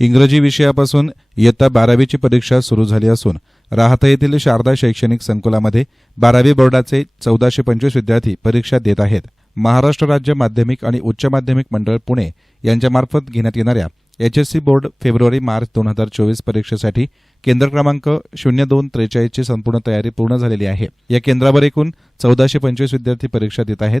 इंग्रजी विषयापासून इयत्ता बारावीची परीक्षा सुरू झाली असून राहता येथील शारदा शैक्षणिक संकुलामध्ये बारावी बोर्डाचे चौदाशे पंचवीस विद्यार्थी परीक्षा देत आहेत. महाराष्ट्र राज्य माध्यमिक आणि उच्च माध्यमिक मंडळ पुणे यांच्यामार्फत घेण्यात येणाऱ्या एचएससी बोर्ड फेब्रुवारी मार्च दोन हजार चोवीस परीक्षेसाठी केंद्र क्रमांक शून्य दोन त्रेचाळीसची संपूर्ण तयारी पूर्ण झालेली आहे. या केंद्रावर एकूण चौदाशे पंचवीस विद्यार्थी परीक्षा देत आहेत.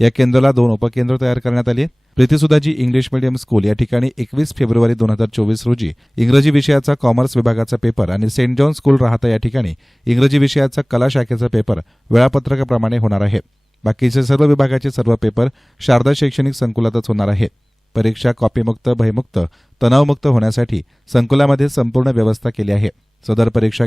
या केंद्राला दोन उपकेंद्र तयार करण्यात आली आहेत. प्रीतीसुधाजी इंग्लिश मीडियम स्कूल या ठिकाणी एकवीस फेब्रुवारी दोन हजार चोवीस रोजी इंग्रजी विषयाचा कॉमर्स विभागाचा पेपर आणि सेंट जॉन स्कूल राहता या ठिकाणी इंग्रजी विषयाचा कला शाखेचा पेपर वेळापत्रकाप्रमाणे होणार आहे. बाकीचे सर्व विभागाचे सर्व पेपर शारदा शैक्षणिक संकुलातच होणार आहे. परीक्षा कॉपीमुक्त भयमुक्त तणावमुक्त होण्यासाठी संकुलामध्ये संपूर्ण व्यवस्था केली आहे. सदर परीक्षा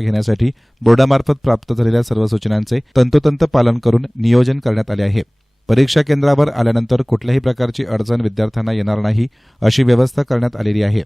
घेण्यासाठी बोर्डामार्फत प्राप्त झालेल्या सर्व सूचनांचे तंतोतंत पालन करून नियोजन करण्यात आले आहे. परीक्षा केंद्रावर आल्यानंतर कुठल्याही प्रकारची अडचण विद्यार्थ्यांना येणार नाही अशी व्यवस्था करण्यात आलेली आहे.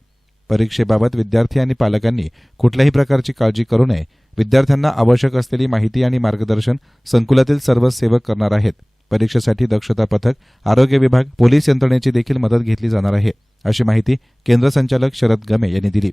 परीक्षेबाबत विद्यार्थी आणि पालकांनी कुठल्याही प्रकारची काळजी करू नये. विद्यार्थ्यांना आवश्यक असलेली माहिती आणि मार्गदर्शन संकुलातील सर्व सेवक करणार आहेत. परीक्षेसाठी दक्षता पथक आरोग्य विभाग पोलीस यंत्रणेची देखील मदत घेतली जाणार आहे अशी माहिती केंद्र संचालक शरद गमे यांनी दिली.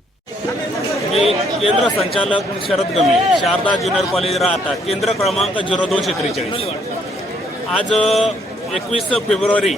केंद्र संचालक शरद गमे शारदा ज्युनियर कॉलेज राहता केंद्र क्रमांक झिरो दोनशे त्रेचाळीस. आज एकवीस फेब्रुवारी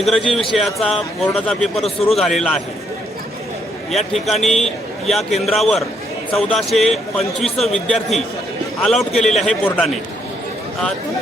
इंग्रजी विषयाचा बोर्डाचा पेपर सुरू झालेला आहे. या ठिकाणी या केंद्रावर चौदाशे पंचवीस विद्यार्थी अलॉट केलेले आहे बोर्डाने.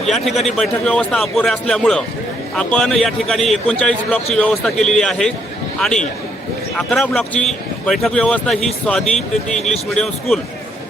या ठिकाणी बैठक व्यवस्था अपुऱ्या असल्यामुळं आपण या ठिकाणी एकोणचाळीस ब्लॉकची व्यवस्था केलेली आहे आणि अकरा ब्लॉकची बैठक व्यवस्था ही Swadi Preeti English medium school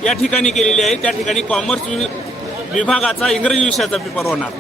या ठिकाणी केलेली आहे. त्या ठिकाणी कॉमर्स विभागाचा इंग्रजी विषयाचा पेपर होणार.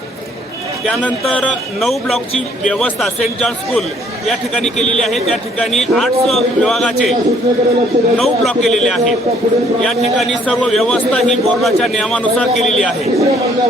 त्यानंतर नऊ ब्लॉकची व्यवस्था सेंट जॉन स्कूल या ठिकाणी केलेली आहे. त्या ठिकाणी आर्ट्स विभागाचे नऊ ब्लॉक केलेले आहेत. या ठिकाणी सर्व व्यवस्था ही बोर्डाच्या नियमानुसार केलेली आहे.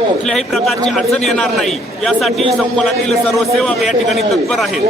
कुठल्याही प्रकारची अडचण येणार नाही. यासाठी संकुलातील सर्व सेवक या ठिकाणी तत्पर आहेत.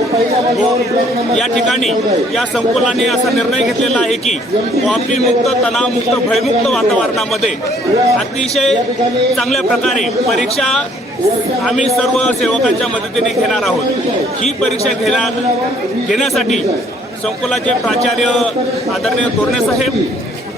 व या ठिकाणी या संकुलाने असा निर्णय घेतलेला आहे की कॉफीमुक्त तणावमुक्त भयमुक्त वातावरणामध्ये अतिशय चांगल्या प्रकारे परीक्षा आम्ही सर्व सेवकांच्या मदतीने घेणार आहोत. ही परीक्षा घेण्या घेण्यासाठी संकुलाचे प्राचार्य आदरणीय तोरणे साहेब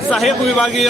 साहेब विभागीय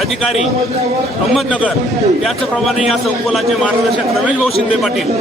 अधिकारी अहमदनगर त्याचप्रमाणे या संकुलाचे मार्गदर्शक रमेश भाऊ शिंदे पाटील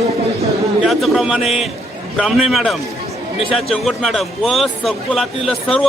त्याचप्रमाणे ब्राह्मणे मॅडम निशा चंगोट मॅडम व संकुलातील सर्व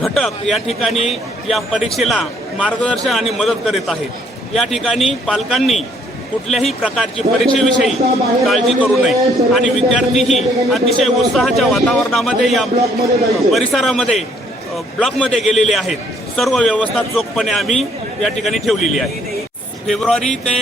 घटक या ठिकाणी या परीक्षेला मार्गदर्शन आणि मदत करीत आहेत. या ठिकाणी पालकांनी कुठल्याही प्रकारची परीक्षेविषयी काळजी करू नये. आणि विद्यार्थीही अतिशय उत्साहाच्या वातावरणामध्ये या परिसरामध्ये ब्लॉकमध्ये गेलेले आहेत. सर्व व्यवस्था चोखपणे आम्ही या ठिकाणी ठेवलेली आहे. फेब्रुवारी ते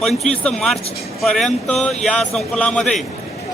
पंचवीस मार्चपर्यंत या संकुलामध्ये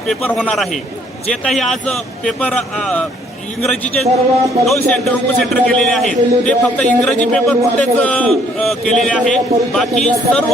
पेपर होणार आहे. जे काही आज पेपर इंग्रजीचे दोन सेंटर उपसेंटर केलेले आहेत ते फक्त इंग्रजी पेपर पुरतेच केलेले आहे. बाकी सर्व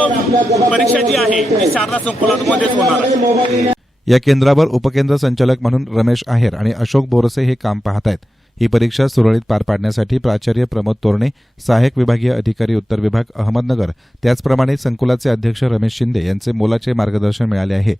परीक्षा जी आहे ती शारदा संकुलामध्येच होणार आहे. या केंद्रावर उपकेंद्र संचालक म्हणून रमेश आहेर आणि अशोक बोरसे हे काम पाहत आहेत. ही परीक्षा सुरळीत पार पाडण्यासाठी प्राचार्य प्रमोद तोरणे सहाय्यक विभागीय अधिकारी उत्तर विभाग अहमदनगर त्याचप्रमाणे संकुलाचे अध्यक्ष रमेश शिंदे यांचे मोलाचे मार्गदर्शन मिळाले आहे.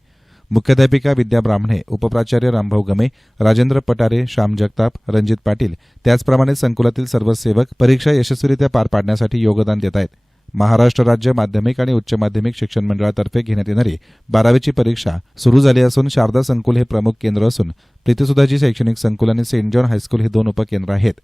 मुख्याध्यापिका विद्या ब्राह्मणे उपप्राचार्य रामभाऊ गमे राजेंद्र पटारे श्याम जगताप रणजित पाटील त्याचप्रमाणे संकुलातील सर्व सेवक परीक्षा यशस्वीरित्या पार पाडण्यासाठी योगदान देत आहेत. महाराष्ट्र राज्य माध्यमिक आणि उच्च माध्यमिक शिक्षण मंडळातर्फे घेण्यात येणारी बारावीची परीक्षा सुरू झाली असून शारदा संकुल हे प्रमुख केंद्र असून प्रीतीसुधाजी शैक्षणिक संकुल आणि सेंट जॉन हायस्कूल हे दोन उपकेंद्र आहेत.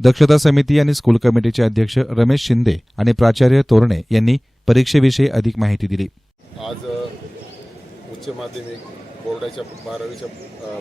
दक्षता समिती आणि स्कूल कमिटीचे अध्यक्ष रमेश शिंदे आणि प्राचार्य तोरणे यांनी परीक्षेविषयी अधिक माहिती दिली. आज उच्च माध्यमिक बोर्डाच्या बारावीच्या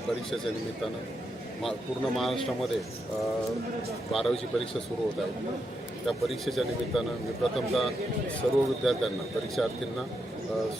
परीक्षेच्या निमित्तानं मा पूर्ण महाराष्ट्रामध्ये बारावीची परीक्षा सुरू होत आहे. त्या परीक्षेच्या निमित्तानं मी प्रथमतः सर्व विद्यार्थ्यांना परीक्षार्थींना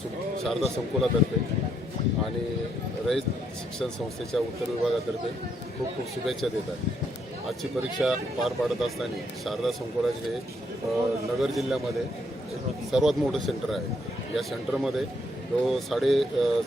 सु शारदा संकुलातर्फे आणि रयत शिक्षण संस्थेच्या उत्तर विभागातर्फे खूप खूप शुभेच्छा देत आहे. आजची परीक्षा पार पाडत असताना शारदा संकुलाचे हे नगर जिल्ह्यामध्ये सर्वात मोठं सेंटर आहे. या सेंटरमध्ये जो साडे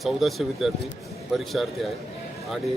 चौदाशे विद्यार्थी परीक्षार्थी आहे आणि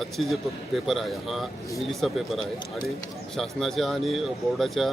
आजची जे प पेपर आहे हा इंग्लिशचा पेपर आहे आणि शासनाच्या आणि बोर्डाच्या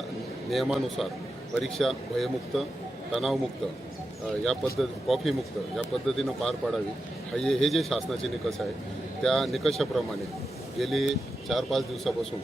नियमानुसार परीक्षा भयमुक्त तणावमुक्त या पद्धत कॉफीमुक्त या पद्धतीनं पार पाडावी. हे हे जे शासनाचे निकष आहे त्या निकषाप्रमाणे गेली चार पाच दिवसापासून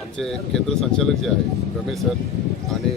आमचे केंद्र संचालक जे आहे रमेश सर आणि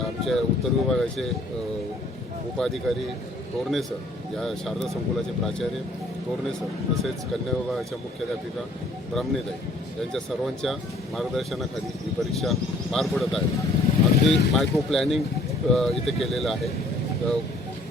आमच्या उत्तर विभागाचे उपाधिकारी तोरणे सर या शारदा संकुलाचे प्राचार्य तोरणे सर तसेच कन्या विभागाच्या मुख्याध्यापिका ब्राह्मणेताई यांच्या सर्वांच्या मार्गदर्शनाखाली ही परीक्षा पार पडत आहे. अगदी मायक्रो प्लॅनिंग इथे केलेलं आहे.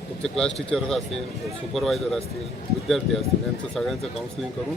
तुमचे क्लास टीचर्स असतील सुपरवायझर असतील विद्यार्थी असतील यांचं सगळ्यांचं काउन्सिलिंग करून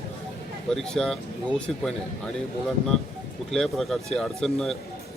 परीक्षा व्यवस्थितपणे आणि मुलांना कुठल्याही प्रकारची अडचण न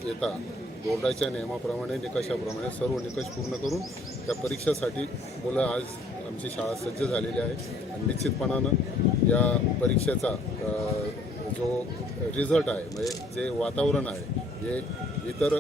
येता बोर्डाच्या नियमाप्रमाणे निकषाप्रमाणे सर्व निकष पूर्ण करून त्या परीक्षेसाठी मुलं आज आमची शाळा सज्ज झालेली आहे. आणि निश्चितपणानं या परीक्षेचा जो रिझल्ट आहे म्हणजे जे वातावरण आहे हे इतर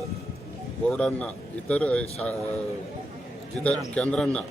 बोर्डांना इतर शा जिथं केंद्रांना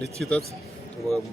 निश्चितच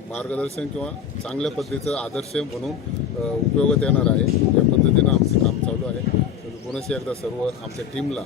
मार्गदर्शन किंवा चांगल्या पद्धतीचं आदर्श म्हणून उपयोगात येणार आहे या पद्धतीनं आमचं काम चालू आहे. तर एकदा सर्व आमच्या टीमला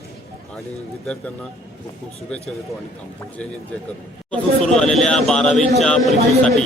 आणि विद्यार्थ्यांना खूप खूप शुभेच्छा देतो आणि थांबतो. जय हिंद जय कर्म सुरू झालेल्या बारावीच्या परीक्षेसाठी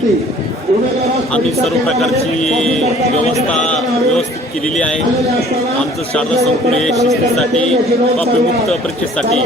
आम्ही सर्व प्रकारची व्यवस्था व्यवस्थित केलेली आहे. आमचं शारदा संकुल हे शिस्तीसाठी कॉपीमुक्त परीक्षेसाठी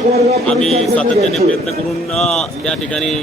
आम्ही सातत्याने प्रयत्न करून या ठिकाणी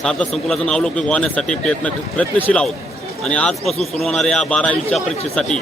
शारदा संकुलाचं नावलौकिक होण्यासाठी प्रयत्न प्रयत्नशील आहोत. आणि आजपासून सुरू होणाऱ्या बारावीच्या परीक्षेसाठी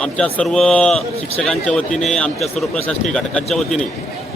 आमच्या सर्व शिक्षकांच्या वतीने आमच्या सर्व प्रशासकीय घटकांच्या वतीने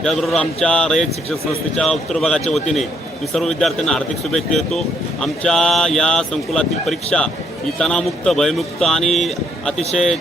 त्याचबरोबर आमच्या रयत शिक्षण संस्थेच्या उत्तर विभागाच्या वतीने मी सर्व विद्यार्थ्यांना हार्दिक शुभेच्छा देतो. आमच्या या संकुलातील परीक्षा ही तणावमुक्त भयमुक्त आणि अतिशय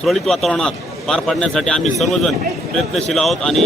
सुरळीत वातावरणात पार पाडण्यासाठी आम्ही सर्वजण प्रयत्नशील आहोत आणि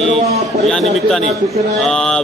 या निमित्ताने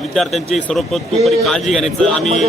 विद्यार्थ्यांची सर्वतोपरी काळजी घेण्याचं आम्ही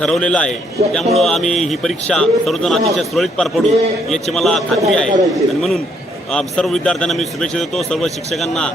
ठरवलेलं आहे. त्यामुळं आम्ही ही परीक्षा सर्वजण अतिशय सुरळीत पार पडू याची मला खात्री आहे. आणि म्हणून सर्व विद्यार्थ्यांना मी शुभेच्छा देतो सर्व शिक्षकांना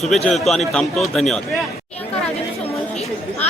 शुभेच्छा देतो आणि थांबतो. धन्यवाद.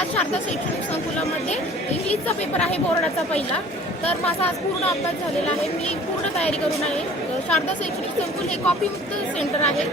आज शारदा शैक्षणिक संकुलामध्ये इंग्लिशचा पेपर आहे बोर्डाचा पहिला. तर माझा आज पूर्ण अभ्यास झालेला आहे. मी पूर्ण तयारी करून आहे. शारदा शैक्षणिक संकुल हे कॉपीमुक्त सेंटर आहे.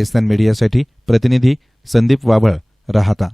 एसन मीडियासाठी प्रतिनिधी संदीप वाबळ राहता.